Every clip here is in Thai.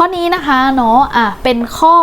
ข้อนี้นะคะเนาะอะเป็นข้อ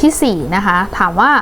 ที่สี่นะคะถามว่า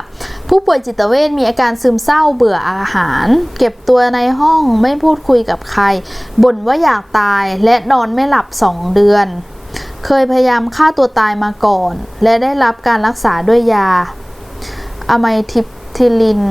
ผู้ป่วยจิตเวชมีอาการซึมเศร้าเบื่ออาหาร เก็บตัวในห้องไม่พูดคุยกับใครบ่นว่าอยากตายและนอนไม่หลับสองเดือน เคยพยายามฆ่าตัวตายมาก่อน และได้รับการรักษาด้วยยาอะไมทิปทิลิน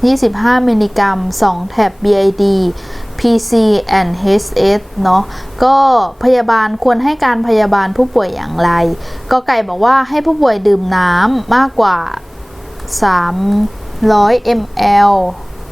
25 มิลลิกรัม 2แท็บ BID PC and HS เนาะก็พยาบาลควรให้การพยาบาลผู้ป่วยอย่างไร ก็ไก่บอกว่าให้ผู้ป่วยดื่มน้ำมากกว่า 300 ml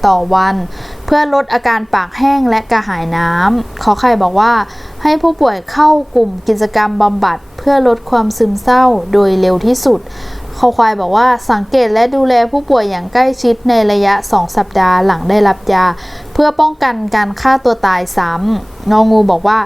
ต่อวัน เพื่อลดอาการปากแห้งและกระหายน้ำขอไข่บอกว่า ให้ผู้ป่วยเข้ากลุ่มกิจกรรมบำบัด เพื่อลดความซึมเศร้าโดยเร็วที่สุด คอควายบอกว่าสังเกตและดูแลผู้ป่วยอย่างใกล้ชิดในระยะ 2 สัปดาห์หลังได้รับยา เพื่อป้องกันการฆ่าตัวตายซ้ำงองูบอกว่า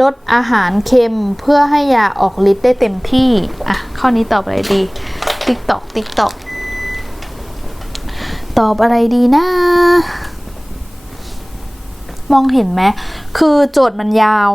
ลดอาหารเค็มเพื่อให้ยาออกฤทธิ์ได้เต็มที่อะข้อนี้ตอบอะไรดี ติ๊กตอกติ๊กตอกตอบอะไรดีนะ มองเห็นไหมคือโจทย์มันยาว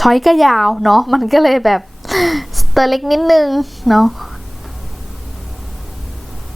ช้อยก็ยาวเนาะมันก็เลยแบบตัวเล็กนิดนึงเนาะ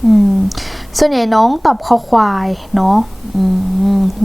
อืม ส่วนใหญ่น้องตอบคอควายเนาะ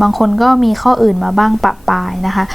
บางคนก็มีข้ออื่นมาบ้างปะปายนะคะ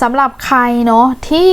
สำหรับใครเนาะที่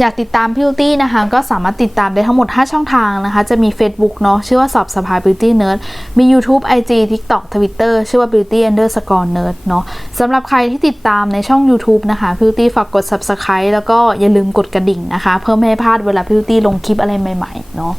อยากติดตามพิวตี้นะคะก็สามารถติดตามได้ทั้งหมด 5 ช่องทางนะคะ จะมี Facebook เนาะชื่อว่าสอบสภา Beauty Nerd มี YouTube IG TikTok Twitter ชื่อว่า Beauty Underscore Nerd เนาะสำหรับใครที่ติดตามในช่อง YouTube นะคะ Beauty ฝากกด Subscribe แล้วก็อย่าลืมกดกระดิ่งนะคะ เพื่อไม่ให้พลาดเวลา Beauty ลงคลิปอะไรใหม่ ๆ เนาะ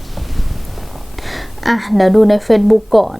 อะเดี๋ยวดูใน Facebook ก่อน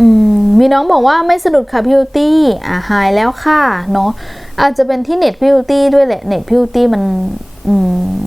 อืมมีน้องบอกว่าไม่สะดุดค่ะพิวตี้อะหายแล้วค่ะเนาะอาจจะเป็นที่เน็ตพิวตี้ด้วยแหละเน็ตพิวตี้มันอืม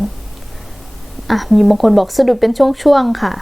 อะมีบางคนบอกสะดุดเป็นช่วงๆค่ะ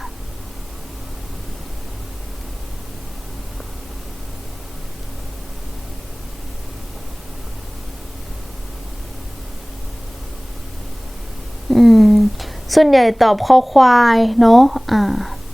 ส่วนใหญ่ตอบคอควายเนาะอ่า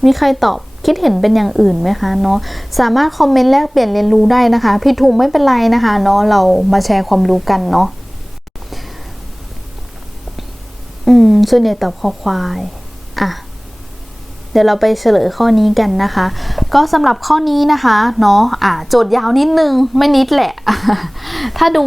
มีใครตอบคิดเห็นเป็นอย่างอื่นไหมคะเนาะสามารถคอมเมนต์แลกเปลี่ยนเรียนรู้ได้นะคะผิดถูกไม่เป็นไรนะคะเนาะเรามาแชร์ความรู้กันเนาะอืมส่วนใหญ่ตอบคอควายอะเดี๋ยวเราไปเฉลยข้อนี้กันนะคะ ก็สำหรับข้อนี้นะคะเนาะอ่าโจทย์ยาวนิดนึงไม่นิดแหละ ถ้าดู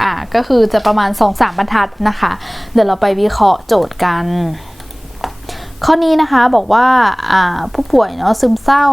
อ่าก็คือจะประมาณ 2-3บรรทัดนะคะ เดี๋ยวเราไปวิเคราะห์โจทย์กัน ข้อนี้นะคะบอกว่าผู้ป่วยเนาะซึมเศร้า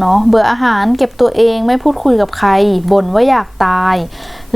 เนาะเบื่ออาหารเก็บตัวเองไม่พูดคุยกับใครบ่นว่าอยากตาย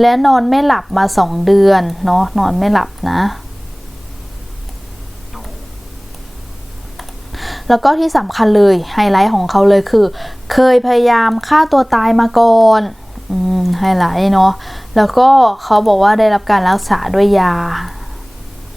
และนอนไม่หลับมาสองเดือนเนาะนอนไม่หลับนะแล้วก็ที่สำคัญเลยไฮไลท์ของเขาเลยคือ เคยพยายามฆ่าตัวตายมาก่อนไฮไลท์เนาะแล้วก็เขาบอกว่าได้รับการรักษาด้วยยา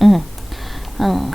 อืม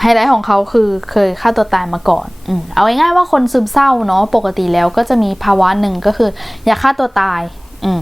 ไฮไลท์ของเขาคือเคยฆ่าตัวตายมาก่อนอเอาง่ายๆว่าคนซึมเศร้าเนาะปกติแล้วก็จะมีภาวะหนึ่งก็คือ อยากฆ่าตัวตาย อื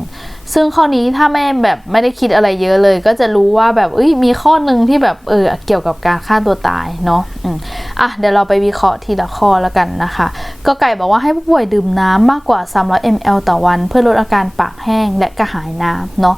ซึ่งข้อนี้ถ้าแม่แบบไม่ได้คิดอะไรเยอะเลย ก็จะรู้ว่าแบบเอ้ยมีข้อหนึ่งที่แบบเออเกี่ยวกับการฆ่าตัวตายเนาะอืมอะเดี๋ยวเราไปวิเคราะห์ทีละข้อแล้วกันนะคะ ก็ไก่บอกว่าให้ผู้ป่วยดื่มน้ำมากกว่า 300 ml ต่อวัน เพื่อลดอาการปากแห้งและกระหายน้ำเนาะ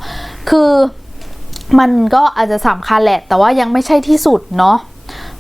คือมันก็อาจจะสำคัญแหละ แต่ว่ายังไม่ใช่ที่สุดเนาะ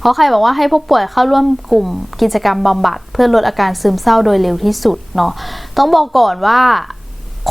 เพราะใครบอกว่าให้ผู้ป่วยเข้าร่วมกลุ่มกิจกรรมบำบัด เพื่อลดอาการซึมเศร้าโดยเร็วที่สุดเนาะต้องบอกก่อนว่า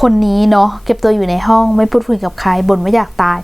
คนนี้เนาะเก็บตัวอยู่ในห้องไม่พูดคุยกับใครบ่นว่อยากตาย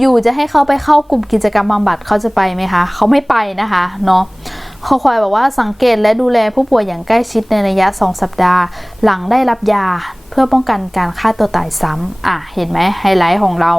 อยู่ๆจะให้เขาไปเข้ากลุ่มกิจกรรมบำบัดเขาจะไปไหมคะเขาไม่ไปนะคะเนาะคอควายบอกว่าสังเกตและดูแลผู้ป่วยอย่างใกล้ชิดในระยะ 2 สัปดาห์ หลังได้รับยาเพื่อป้องกันการฆ่าตัวตายซ้ำอะเห็นไหมไฮไลท์ของเรา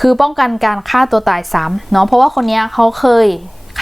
คือป้องกันการฆ่าตัวตายซ้ำเนาะเพราะว่าคนนี้เขาเคย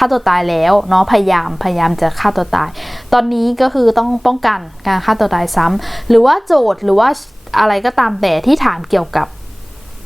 าตัวตายแล้วเนาะพยายามพยายามจะฆ่าตัวตาย ตอนนี้ก็คือต้องป้องกันการฆ่าตัวตายซ้ำหรือว่าโจทย์หรือว่าอะไรก็ตามแต่ที่ถามเกี่ยวกับ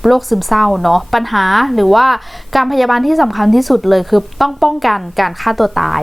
โรคซึมเศร้าเนาะปัญหาหรือว่าการพยาบาลที่สำคัญที่สุดเลยคือต้องป้องกันการฆ่าตัวตาย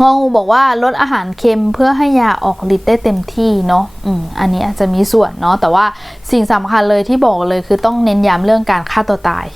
งองูบอกว่าลดอาหารเค็มเพื่อให้ยาออกฤทธิ์ได้เต็มที่เนาะอืมอันนี้อาจจะมีส่วนเนาะแต่ว่าสิ่งสำคัญเลยที่บอกเลยคือต้องเน้นย้ำเรื่องการฆ่าตัวตาย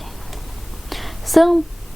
ซึ่ง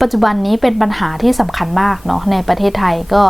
ปัจจุบันนี้เป็นปัญหาที่สำคัญมากเนาะในประเทศไทยก็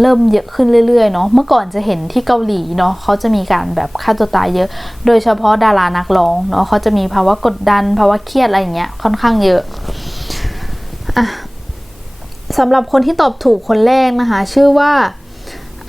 เริ่มเยอะขึ้นเรื่อยๆเนาะเมื่อก่อนจะเห็นที่เกาหลีเนาะเขาจะมีการแบบฆ่าตัวตายเยอะ โดยเฉพาะดารานักร้องเนาะเขาจะมีภาวะกดดันภาวะเครียดอะไรอย่างเงี้ยค่อนข้างเยอะอะสำหรับคนที่ตอบถูกคนแรกนะคะ ชื่อว่า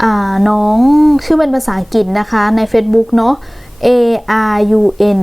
อ่าน้องชื่อเป็นภาษาอังกฤษนะคะใน Facebook เนาะ A R U N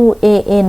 W A N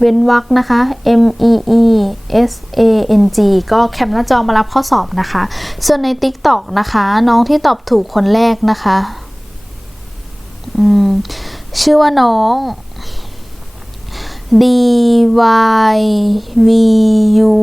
เว้นวรรคนะคะ M E E S A N G ก็แคปหน้าจอมารับข้อสอบนะคะ ส่วนใน TikTok นะคะ น้องที่ตอบถูกคนแรกนะคะชื่อว่าน้อง D Y V U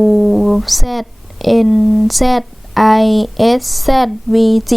Z N Z I S Z V G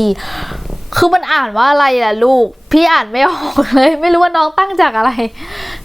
คือมันอ่านว่าอะไรล่ะลูก พี่อ่านไม่ออกเลย ไม่รู้ว่าน้องตั้งจากอะไร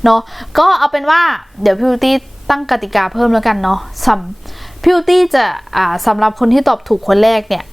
เนาะก็เอาเป็นว่าเดี๋ยวพี่วตี้ตั้งกติกาเพิ่มแล้วกันเนาะสำพี่วตี้จะอ่าสำหรับคนที่ตอบถูกคนแรกเนี่ย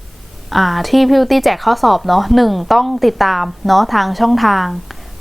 อ่าที่พิวตี้แจกข้อสอบเนาะหนึ่งต้องติดตามเนาะทางช่องทาง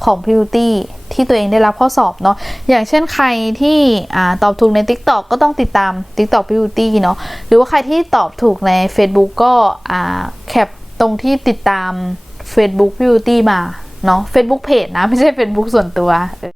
ของพิวตี้ที่ตัวเองได้รับข้อสอบเนาะอย่างเช่นใครที่อ่าตอบถูกใน TikTok ก็ต้องติดตาม TikTok พิวตี้เนาะหรือว่าใครที่ตอบถูกใน Facebook ก็อ่าแคปตรงที่ติดตาม Facebook พิวตี้มาเนาะ Facebook Page นะ ไม่ใช่ Facebook ส่วนตัว